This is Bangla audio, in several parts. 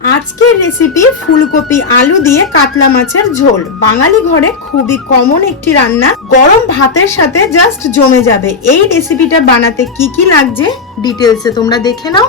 আজকের রেসিপি ফুলকপি আলু দিয়ে কাতলা মাছের ঝোল। বাঙালি ঘরে খুবই কমন একটি রান্না। গরম ভাতের সাথে জাস্ট জমে যাবে। এই রেসিপিটা বানাতে কি কি লাগছে? ডিটেলসে তোমরা দেখে নাও।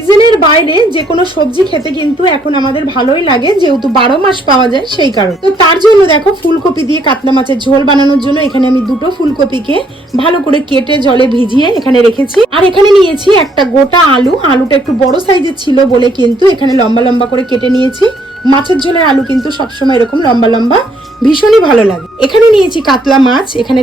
সিজনের বাইরে যে কোনো সবজি খেতে কিন্তু এখন আমাদের ভালোই লাগে, যেহেতু বারো মাস পাওয়া যায় সেই কারণে। তো তার জন্য দেখো ফুলকপি দিয়ে কাতলা মাছের ঝোল বানানোর জন্য এখানে আমি দুটো ফুলকপিকে ভালো করে কেটে জলে ভিজিয়ে এখানে রেখেছি। আর এখানে নিয়েছি একটা গোটা আলু। আলুটা একটু বড় সাইজের ছিল বলে কিন্তু এখানে লম্বা লম্বা করে কেটে নিয়েছি। মাছের ঝোলের আলু কিন্তু সবসময় এরকম লম্বা লম্বা ভীষণই ভালো লাগে। এখানে নিয়েছি কাতলা মাছ, এখানে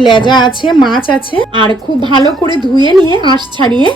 লেজা আছে, মাছ আছে। আর খুব ভালো করে ধুয়ে নিয়ে, আঁশ ছাড়িয়ে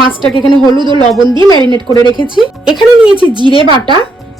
মাছটাকে এখানে হলুদ ও লবণ দিয়ে ম্যারিনেট করে রেখেছি। এখানে নিয়েছি জিরে বাটা,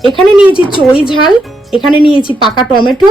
এখানে নিয়েছি চই ঝাল, এখানে নিয়েছি পাকা টমেটো,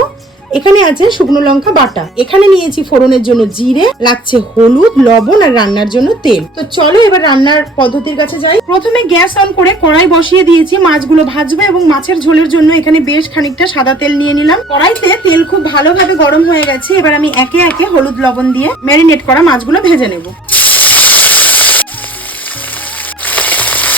এখানে আছে শুকনো লঙ্কা বাটা। এখানে নিয়েছি ফোড়নের জন্য জিরে, লাগছে হলুদ, লবণ আর রান্নার জন্য তেল। তো চলো এবার রান্নার পদ্ধতির কাছে যাই। প্রথমে গ্যাস অন করে কড়াই বসিয়ে দিয়েছি, মাছগুলো ভাজবে এবং মাছের ঝোলের জন্য এখানে বেশ খানিকটা সাদা তেল নিয়ে নিলাম। কড়াইতে তেল খুব ভালোভাবে গরম হয়ে গেছে, এবার আমি একে একে হলুদ লবণ দিয়ে ম্যারিনেট করা মাছগুলো ভেজে নেব।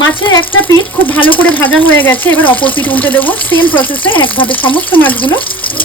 মাছের একটা পিঠ খুব ভালো করে ভাজা হয়ে গেছে। এবার অপর পিঠ উল্টে দেবো। সেম প্রসেসে একভাবে সমস্ত মাছগুলো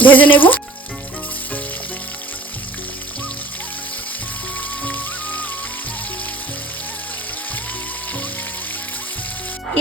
ভেজে নেব।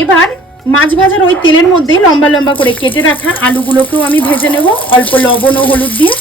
এবার মাছ ভাজার ওই তেলের মধ্যে লম্বা লম্বা করে কেটে রাখা আলুগুলোকেও আমি ভেজে নেব। অল্প লবণ ও হলুদ দিয়ে।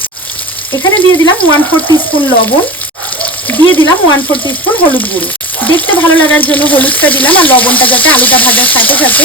এখানে দিয়ে দিলাম ওয়ান ফোর স্পুন লবণ। দিয়ে দিলাম ওয়ান ফোর স্পুন হলুদ গুঁড়ো। দেখতে ভালো লাগার জন্য হলুদটা দিলাম আর লবণটা যাতে আলুটা ভাজার সাথে সাথে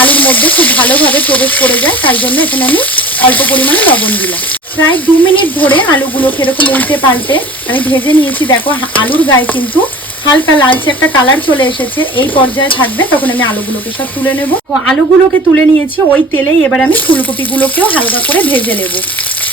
আলুর মধ্যে খুব ভালোভাবে প্রবেশ করে যায়, তাই জন্য এখানে আমি অল্প পরিমাণে লবণ দিলাম। প্রায় দু মিনিট ধরে আলুগুলোকে এরকম উল্টে পাল্টে আমি ভেজে নিয়েছি। দেখো আলুর গায়ে কিন্তু হালকা লালচে একটা কালার চলে এসেছে। এই পর্যায়ে থাকবে, তখন আমি আলুগুলোকে সব তুলে নেব। আলুগুলোকে তুলে নিয়েছি, ওই তেলেই এবার আমি ফুলকপিগুলোকেও হালকা করে ভেজে নেব।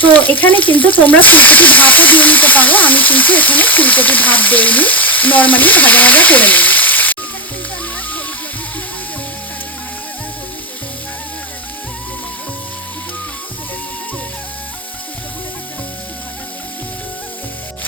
তো এখানে কিন্তু তোমরা ফুলকপি ভাতও দিয়ে নিতে পারো। আমি কিন্তু এখানে ফুলকপি ভাত দেইনি নর্মালি ভাজা ভাজা করে নেব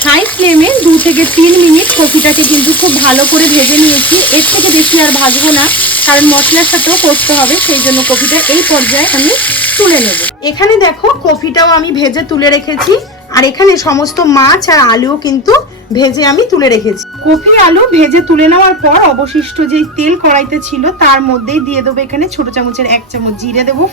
হাই ফ্লেমে দু থেকে তিন মিনিট কফিটাকে কিন্তু খুব ভালো করে ভেজে নিয়েছি। এর থেকে বেশি আর ভাজবো না, কারণ মশলার সাথেও করতে হবে, সেই জন্য কফিটা এই পর্যায়ে আমি তুলে নেব। এখানে দেখো, কফিটাও আমি ভেজে তুলে রেখেছি, আর এখানে সমস্ত মাছ আর আলুও কিন্তু ভেজে আমি তুলে রেখেছি। কফি আলু ভেজে তুলে নেওয়ার পর অবশিষ্ট যেই তেল কড়াইতে ছিল, তার মধ্যেই দিয়ে দেবো এখানে ছোট চামচের এক চামচ জিরে দেবো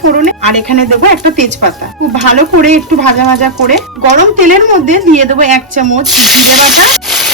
ফোড়নে, আর এখানে দেবো একটা তেজপাতা। খুব ভালো করে একটু ভাজা ভাজা করে গরম তেলের মধ্যে দিয়ে দেবো এক চামচ জিরে বাটা।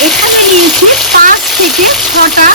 এখানে নিয়েছি পাঁচ থেকে ছটা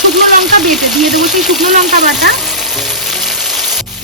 শুকনো লঙ্কা বেটে, দিয়ে দেবো সেই শুকনো লঙ্কা বাটা।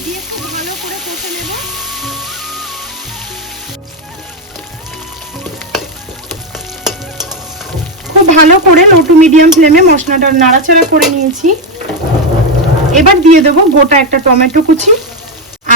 দিয়ে ভালো করে লো টু মিডিয়াম ফ্লেমে মশলাটা নাড়াচাড়া করে নিয়েছি। এবার দিয়ে দেবো গোটা একটা টমেটো কুচি,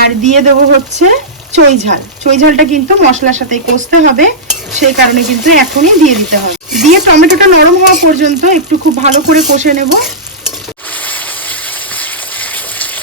আর দিয়ে দেবো হচ্ছে চই ঝাল। চই ঝালটা কিন্তু মশলার সাথে কষতে হবে, সেই কারণে কিন্তু এখনই দিয়ে দিতে হবে। দিয়ে টমেটোটা নরম হওয়া পর্যন্ত একটু খুব ভালো করে কষে নেব।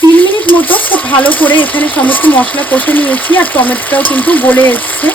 তিন মিনিট মতো খুব ভালো করে এখানে সমস্ত মশলা কষে নিয়েছি, আর টমেটোটাও কিন্তু গলে এসছে।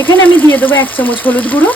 এখানে আমি দিয়ে দেবো এক চামচ হলুদ গুঁড়ো।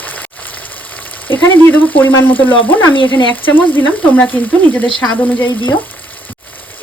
এখানে দিয়ে দেবো পরিমাণ মতো লবণ। আমি এখানে এক চামচ দিলাম, তোমরা কিন্তু নিজেদের স্বাদ অনুযায়ী দিও।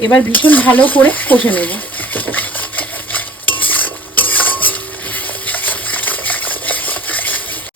এবার ভীষণ ভালো করে কষে নেব।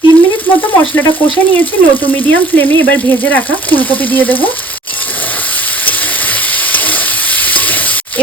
তিন মিনিট মতো মশলাটা কষে নিয়েছি, লো টু মিডিয়াম ফ্লেমে এবার ভেজে রাখা ফুলকপি দিয়ে দেবো।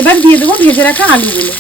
এবার দিয়ে দেবো ভেজে রাখা আলুগুলো।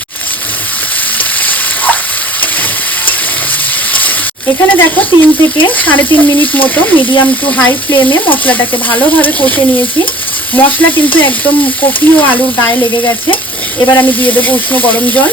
এখানে দেখো তিন থেকে সাড়ে তিন মিনিট মতো মিডিয়াম টু হাই ফ্লেমে মশলাটাকে ভালোভাবে কষে নিয়েছি। মশলা কিন্তু একদম কফি ও আলুর গায়ে লেগে গেছে। এবার আমি দিয়ে দেবো উষ্ণ গরম জল।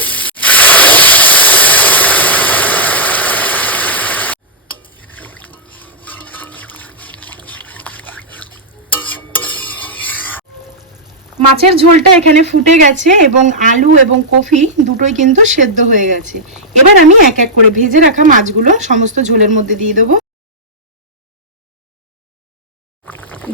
মাছের ঝোলটা এখানে ফুটে গেছে এবং আলু এবং কফি দুটোই কিন্তু সেদ্ধ হয়ে গেছে। এবার আমি এক এক করে ভেজে রাখা মাছগুলো সমস্ত ঝোলের মধ্যে দিয়ে দেবো।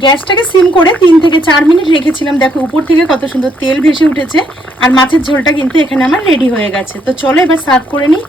গ্যাসটাকে সিম করে তিন থেকে চার মিনিট রেখেছিলাম। দেখো, উপর থেকে কত সুন্দর তেল ভেসে উঠেছে। আর মাছের ঝোলটা কিন্তু এখানে আমার রেডি হয়ে গেছে। তো চলো এবার সার্ভ করে নিই।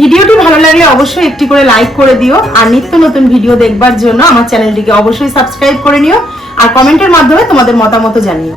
ভিডিওটি ভালো লাগলে অবশ্যই একটি করে লাইক করে দিও। আর নিত্য নতুন ভিডিও দেখবার জন্য আমার চ্যানেলটিকে অবশ্যই সাবস্ক্রাইব করে নিও। আর কমেন্টের মাধ্যমে তোমাদের মতামত জানিও।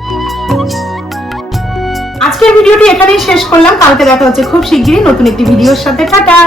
আজকের ভিডিওটি এখানেই শেষ করলাম। কালকে দেখা হচ্ছে খুব শিগগিরই নতুন একটি ভিডিওর সাথে। টাটা!